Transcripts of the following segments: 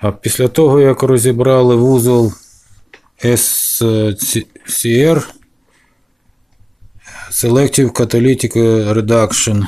А після того, як розібрали вузол SCR, Selective Catalytic Reduction,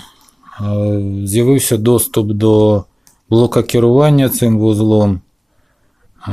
з'явився доступ до блока керування цим вузлом.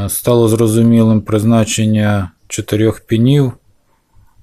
Стало зрозумілим призначення чотирьох пінів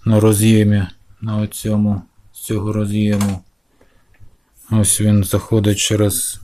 на роз'ємі, на цьому з цього роз'єму. Ось він заходить через,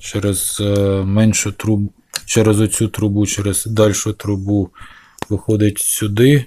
через е, меншу трубу, через оцю трубу, через дальшу трубу виходить сюди.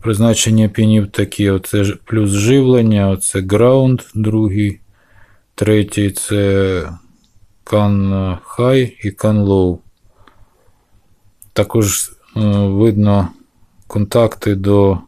Призначення пінів такі: оце плюс живлення, оце ground, другий, третій це can high і can low. Також е, видно контакти до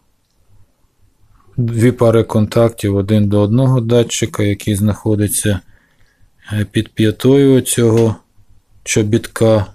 дві пари контактів один до одного датчика, який знаходиться е, під п'ятою цього чобітка.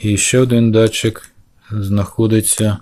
І ще один датчик знаходиться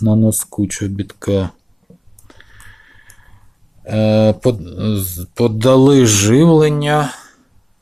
на носку чобітка. Е, Подали живлення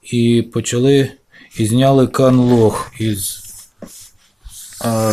і почали і зняли канлог із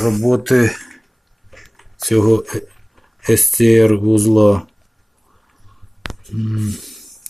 роботи цього SCR вузла.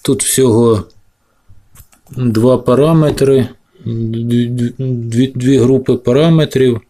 Тут всього два параметри, дві, дві, групи параметрів.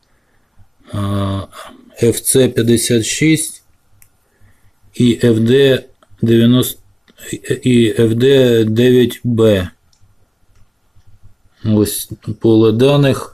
FC56 і FD 90 і FD9B. Ось поле даних.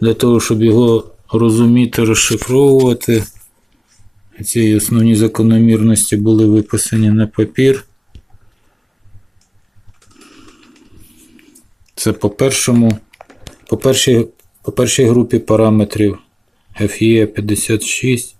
Для того, щоб його розуміти, розшифровувати. Ці основні закономірності були виписані на папір. Це по першому, по першій, по першій групі параметрів FE 56,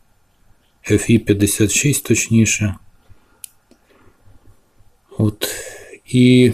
FE 56 точніше. От. І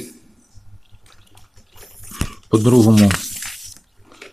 по другому,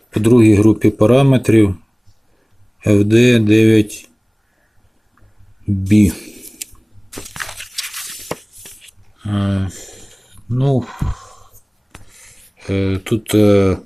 по другій групі параметрів FD 9 B. Е, ну, тут, е,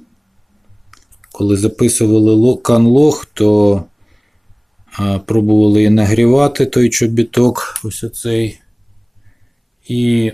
коли записували ло- канлог, то е, пробували і нагрівати той чобіток, ось оцей, і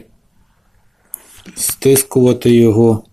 стискувати його.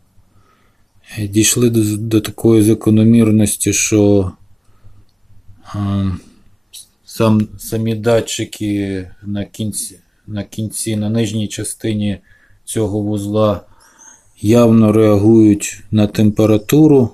Е, Дійшли до, до такої закономірності, що е, сам, самі датчики на кінці, на кінці, на нижній частині цього вузла явно реагують на температуру.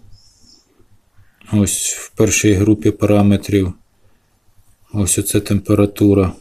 Ось в першій групі параметрів. Ось оце температура.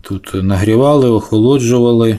Тут нагрівали, охолоджували.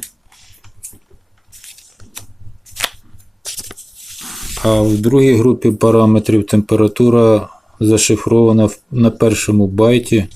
А в другій групі параметрів температура зашифрована на першому байті.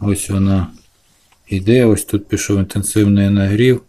Ось вона йде. Ось тут пішов інтенсивний нагрів.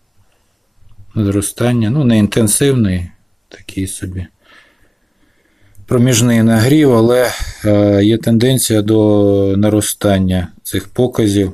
Зростання. Ну, не інтенсивний, такий собі. Проміжний нагрів, але е, є тенденція до наростання цих показів.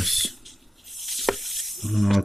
Ось.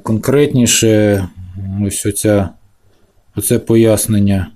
Конкретніше, ось оця, оце пояснення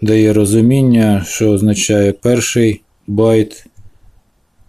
дає розуміння, що означає перший байт,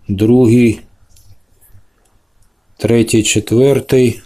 другий, третій, четвертий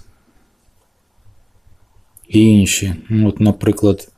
і інші. Ну, От, наприклад,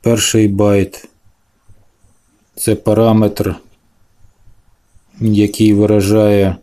перший байт це параметр, який виражає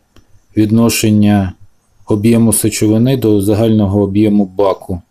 відношення об'єму сечовини до загального об'єму баку.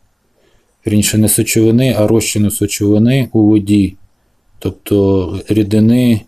Вірніше, не сечовини, а розчину сечовини у воді. Тобто рідини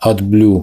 AdBlue.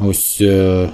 Ось, е,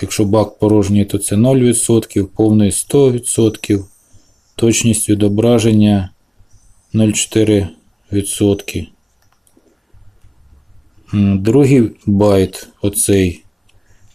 якщо бак порожній, то це 0%, повний 100%, точність відображення 0,4%. Другий байт, оцей,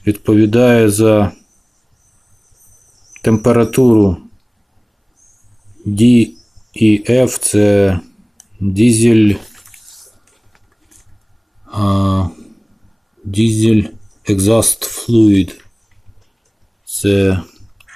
відповідає за температуру D і F це дизель. А, дизель exhaust fluid. це,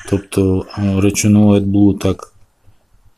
тобто речовину AdBlue так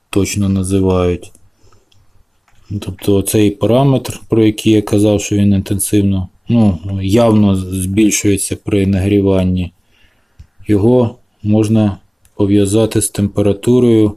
точно називають. Тобто цей параметр, про який я казав, що він інтенсивно, ну, явно збільшується при нагріванні, його можна пов'язати з температурою.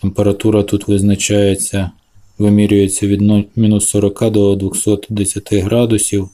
Температура тут визначається, вимірюється від мінус 40 до 210 градусів.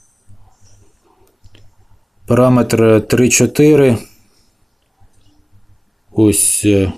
Параметр 3-4. Ось е,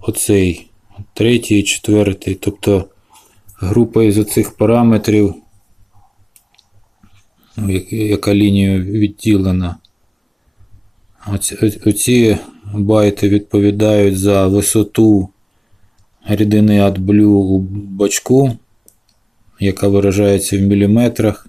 оцей третій четвертий. Тобто група із оцих параметрів, ну, яка лінія відділена. Оці байти відповідають за висоту рідини AdBlue у бачку, яка виражається в міліметрах.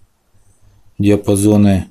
Діапазони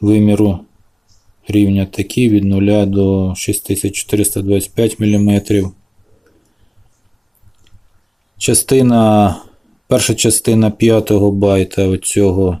виміру рівня такі від 0 до 6425 мм. Частина, перша частина 5 байта оцього,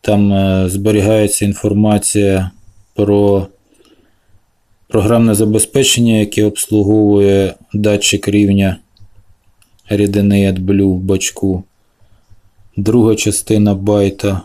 там е, зберігається інформація про програмне забезпечення, яке обслуговує датчик рівня рідини AdBlue в бачку. Друга частина байта а,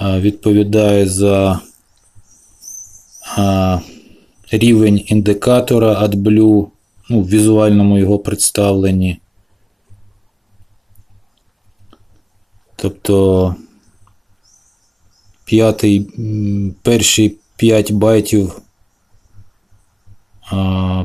відповідає за рівень індикатора AdBlue ну, в візуальному його представленні. Тобто п'ятий, перші 5 байтів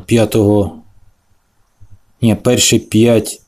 п'ятого. Ні, перші 5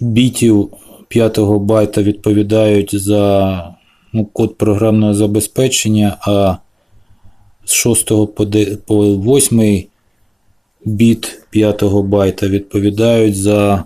бітів п'ятого байта відповідають за код програмного забезпечення, а з 6 по, 8 біт 5 байта відповідають за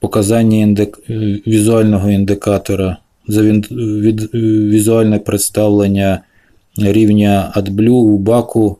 показання індик... е, візуального індикатора, за від... візуальне представлення рівня AdBlue у баку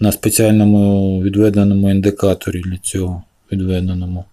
на спеціальному відведеному індикаторі для цього відведеному.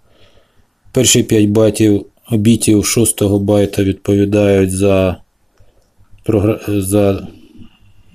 Перші 5 байтів бітів 6 байта відповідають за, за,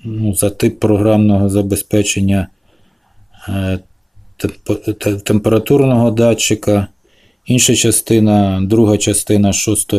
ну, за тип програмного забезпечення е, темп- те- температурного датчика. Інша частина, друга частина 6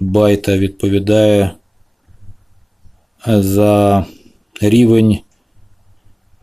байта відповідає е, за рівень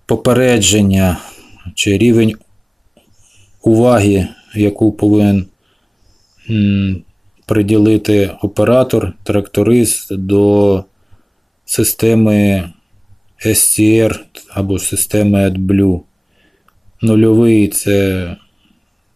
попередження чи рівень уваги, яку повинен приділити оператор, тракторист до системи SCR або системи AdBlue. Нульовий це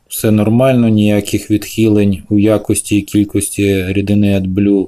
все нормально, ніяких відхилень у якості і кількості рідини AdBlue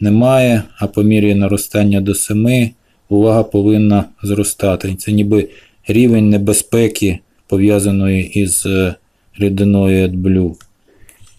немає, а по мірі наростання до 7 увага повинна зростати. Це ніби рівень небезпеки, пов'язаної із е, рідиною AdBlue.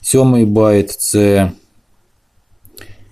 Сьомий байт це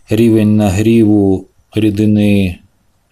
рівень нагріву рідини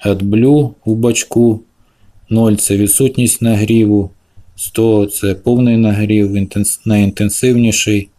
AdBlue у бачку. 0 це відсутність нагріву. 100 це повний нагрів, найінтенсивніший.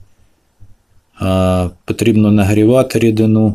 Потрібно нагрівати рідину,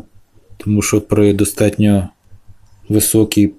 тому що при достатньо високій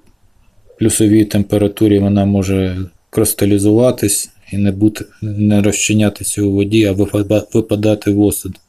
плюсовій температурі вона може кристалізуватись і не, бути, не розчинятися у воді, а випадати в осад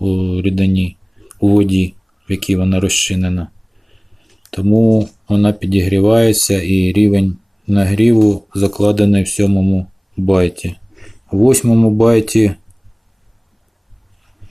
у рідині, у воді, в якій вона розчинена. Тому вона підігрівається і рівень нагріву закладений в сьомому байті. В восьмому байті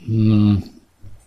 м,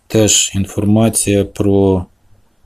теж інформація про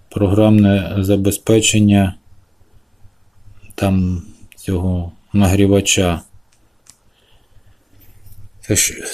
програмне забезпечення там цього нагрівача.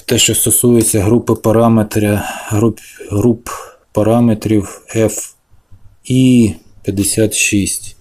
Те, що, стосується групи параметрів, груп, груп параметрів F і 56.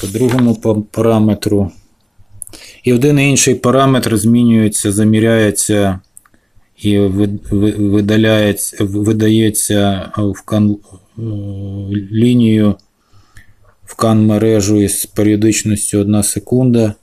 По другому параметру. І один і інший параметр змінюється, заміряється і ви- ви- видаляється, видається в кан, е, лінію в кан мережу із періодичністю 1 секунда.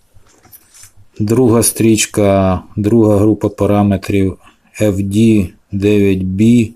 Друга стрічка, друга група параметрів FD9B.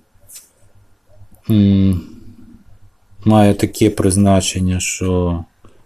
Має таке призначення, що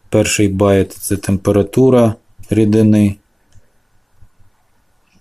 перший байт це температура рідини.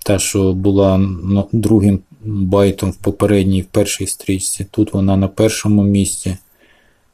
Та, що була другим байтом в попередній в першій стрічці. Тут вона на першому місці.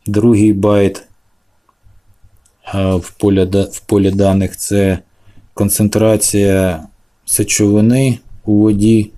Другий байт в полі, в полі даних це концентрація сечовини у воді.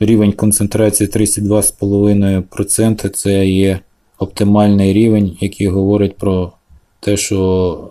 Рівень концентрації 32,5% це є оптимальний рівень, який говорить про те, що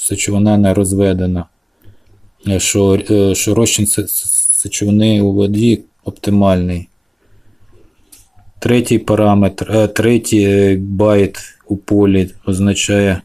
сечовина не розведена, що, е, що розчин се- се- сечовини у воді оптимальний. Третій параметр, е, третій е, байт у полі означає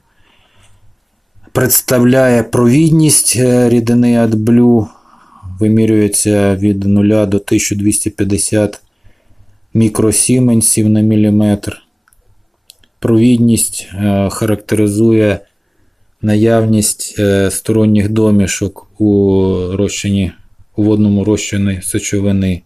представляє провідність е, рідини AdBlue, вимірюється від 0 до 1250 мікросіменсів на міліметр. Провідність е, характеризує наявність е, сторонніх домішок у розчині, у водному розчині сечовини.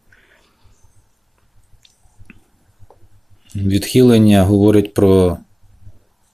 Відхилення говорить про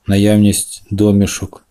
наявність домішок,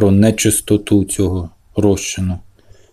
про нечистоту цього розчину,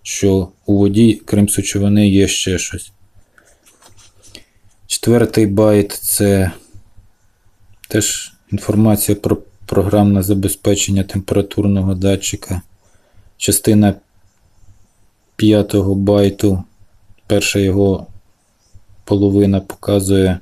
що у воді, крім сечовини, є ще щось. Четвертий байт це теж інформація про програмне забезпечення температурного датчика. Частина п'ятого байту, перша його половина показує.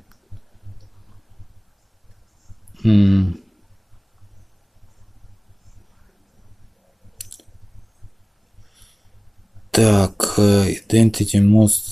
Так, е, identity most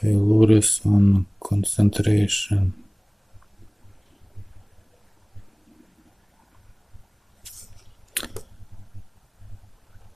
failures on concentration.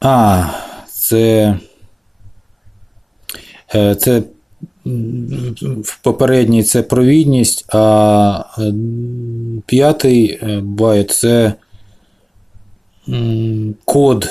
А, це. е, Це в попередній це провідність, а е, п'ятий байт це код.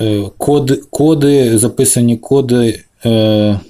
Е, Коди, коди, записані коди, е,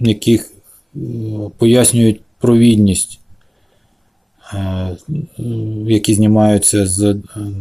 яких е, пояснюють провідність, які знімаються з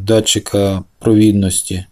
датчика провідності.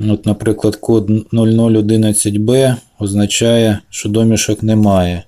От, наприклад, код 0011b означає, що домішок немає,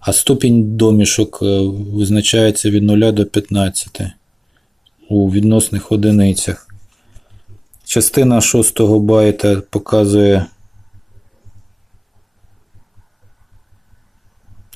а ступінь домішок визначається від 0 до 15 у відносних одиницях. Частина 6 байта показує.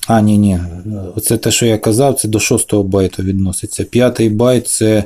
А, ні, ні. Оце те, що я казав, це до 6 байту відноситься. П'ятий байт це,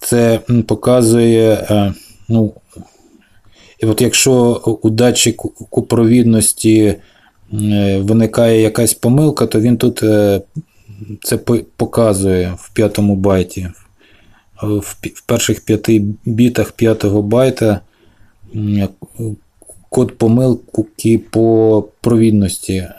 це показує. е, Ну, і от якщо у датчику провідності е, виникає якась помилка, то він тут е, це показує в п'ятому байті в, перших п'яти бітах п'ятого байта код помилки по провідності е,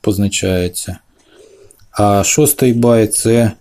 позначається. А шостий байт це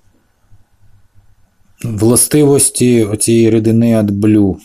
властивості цієї рідини AdBlue.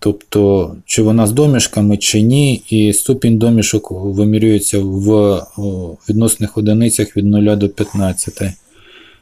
Тобто, чи вона з домішками, чи ні, і ступінь домішок вимірюється в відносних одиницях від 0 до 15.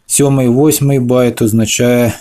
Сьомий, восьмий байт означає,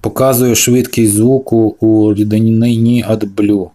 показує швидкість звуку у рідині AdBlue.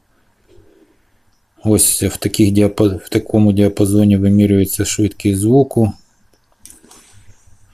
Ось в, таких діапа... в такому діапазоні вимірюється швидкість звуку.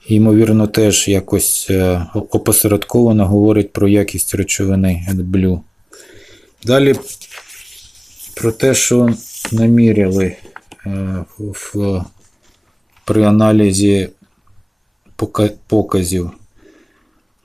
Ймовірно, теж якось е, опосередковано говорить про якість речовини AdBlue. Далі про те, що наміряли е, в, при аналізі показів.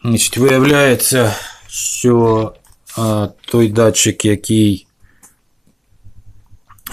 Значить, виявляється, що а, той датчик, який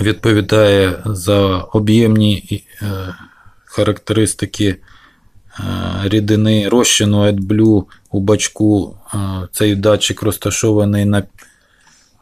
відповідає за об'ємні е, характеристики е, рідини розчину AdBlue у бачку, е, цей датчик розташований на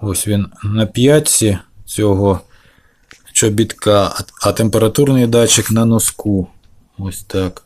ось він на п'ятці цього чобітка, а- а температурний датчик на носку. Ось так.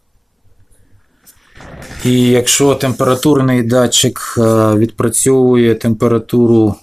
І якщо температурний датчик е, відпрацьовує температуру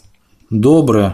добре,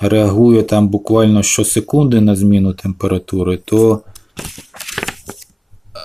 реагує там буквально щосекунди на зміну температури, то,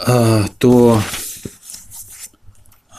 е, то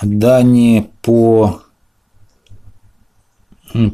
дані по,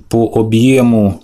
по об'єму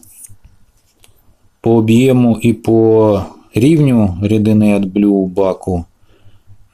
по об'єму і по рівню рідини AdBlue баку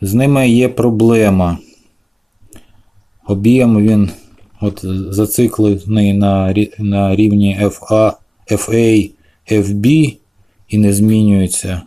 з ними є проблема. Об'єм він от зациклений на, на рівні FA, FA, FB і не змінюється.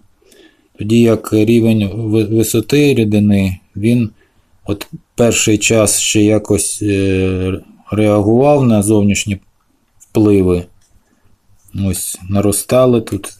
Тоді як рівень висоти рідини, він от перший час ще якось е, реагував на зовнішні впливи. Ось наростали тут,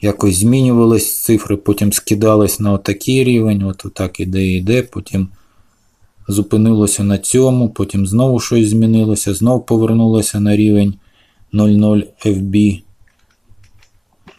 якось змінювались цифри, потім скидались на отакий рівень, от отак іде, іде, потім зупинилося на цьому, потім знову щось змінилося, знову повернулося на рівень 00 FB.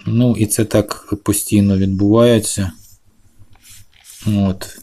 Ну, і це так постійно відбувається. От.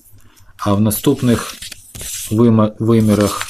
А в наступних вимірах,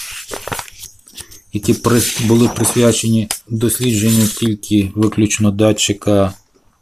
які були присвячені дослідженню тільки виключно датчика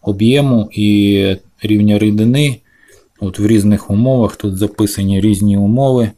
об'єму і рівня рідини, от в різних умовах, тут записані різні умови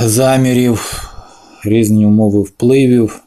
замірів, різні умови впливів.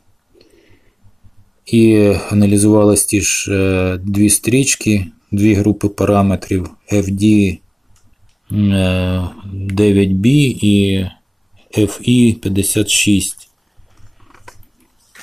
І аналізувалось ті ж е, дві стрічки, дві групи параметрів FD е, 9B і FE 56.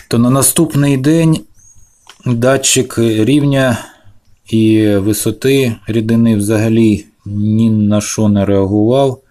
То на наступний день датчик рівня і висоти рідини взагалі ні на що не реагував.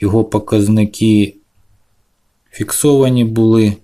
Його показники фіксовані були.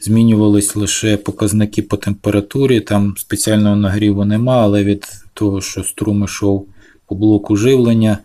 Змінювались лише показники по температурі, там спеціального нагріву нема, але від того, що струм ішов по блоку живлення,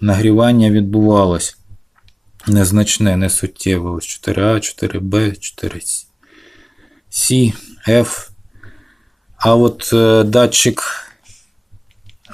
нагрівання відбувалось незначне, не суттєве. Ось 4А, 4Б, 4С, F. А от е, датчик,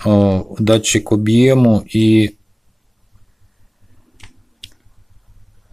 о, датчик об'єму і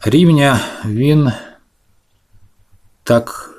рівня, він так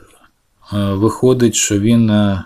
е, виходить, що він е,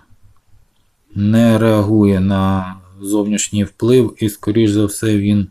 не реагує на зовнішній вплив, і, скоріш за все, він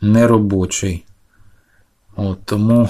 не робочий. От, тому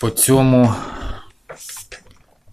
по цьому,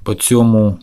по цьому,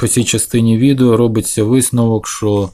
по цій частині відео робиться висновок, що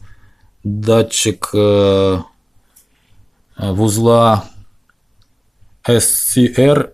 датчик е, вузла SCR,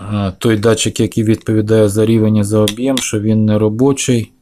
е, той датчик, який відповідає за рівень і за об'єм, що він не робочий.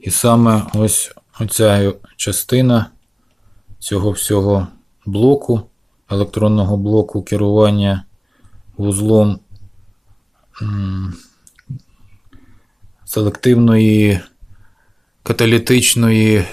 І саме ось оця частина цього всього блоку, електронного блоку керування вузлом селективної каталітичної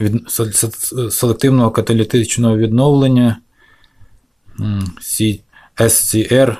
від, се- се- селективного каталітичного відновлення SCR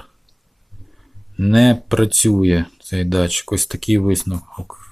не працює цей датчик. Ось такий висновок